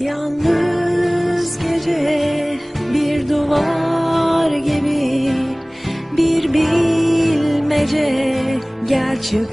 Yalnız gece bir duvar gibi bir bilmece gerçek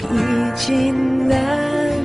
içinden.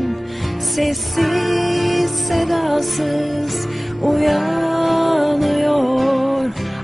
Sessiz sedasız uyanıyor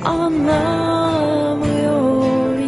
anlamıyor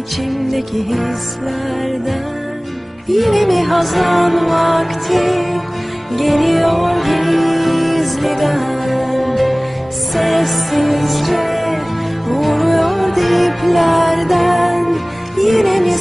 içimdeki hislerden. Yine mi hazan vakti? Geri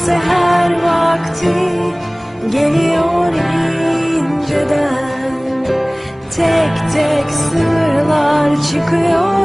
seher vakti geliyor inceden. Tek tek sırlar çıkıyor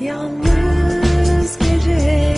Yalnız gece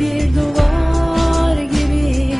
bir duvar gibi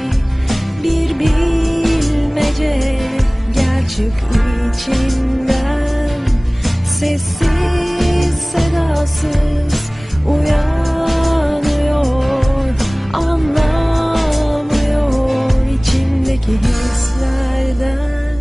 bir bilmece gerçek içinden sessiz sedasız uyanıyor anlamıyor içimdeki hislerden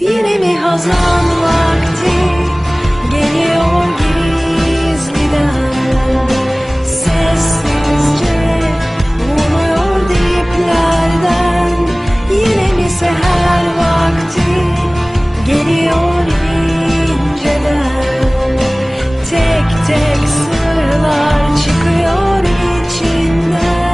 yine mi hazan vakti?